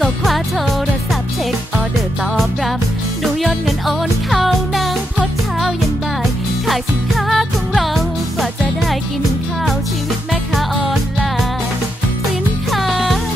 ก็คว้าโทรศัพท์เช็คออเดอร์ตอบรับ ดูยอดเงินโอนเข้านางพดเช้ายันบ่าย ขายสินค้าของเรากว่าจะได้กินข้าวชีวิตแม่ค้าออนไลน์สินค้า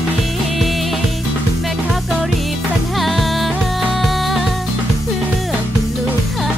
ดี แม่ค้าก็รีบสรรหา เพื่อคุณลูกค้า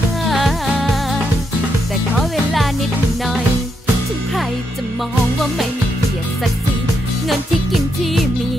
แต่ขอเวลานิดหน่อย ถึงใครจะมองว่าไม่มีเกียรติสักสีเงินที่กินที่มี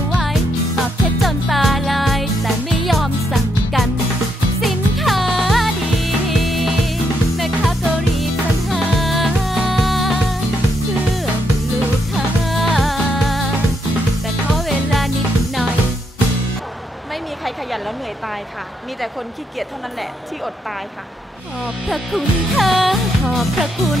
ไม่มีใครขยันแล้วเหนื่อยตายค่ะ มีแต่คนขี้เกียจเท่านั้นแหละที่อดตายค่ะ ขอบพระคุณค่ะขอบพระคุณ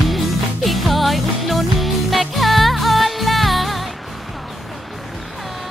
ที่คอยอุดหนุนแม่ค้าออนไลน์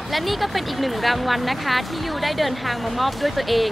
และนี่ก็เป็นอีกหนึ่งรางวัลนะคะ ที่ยูได้เดินทางมามอบด้วยตัวเอง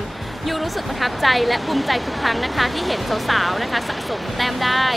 ยูรู้สึกประทับใจและภูมิใจทุกครั้งนะคะ ที่เห็นสาวๆนะคะ สะสมแต้มได้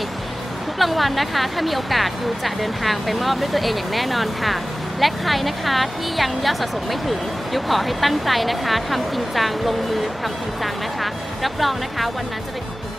ทุกรางวัลนะคะ ถ้ามีโอกาสยูจะเดินทางไปมอบด้วยตัวเองอย่างแน่นอนค่ะ และใครนะคะที่ยังยอดสะสมไม่ถึงยูขอให้ตั้งใจนะคะทำจริงจังลงมือทำจริงจังนะคะ รับรองนะคะ วันนั้นจะเป็นของคุณ